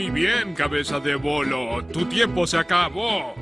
Muy bien, cabeza de bolo. Tu tiempo se acabó.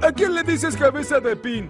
¿A quién le dices cabeza de pin?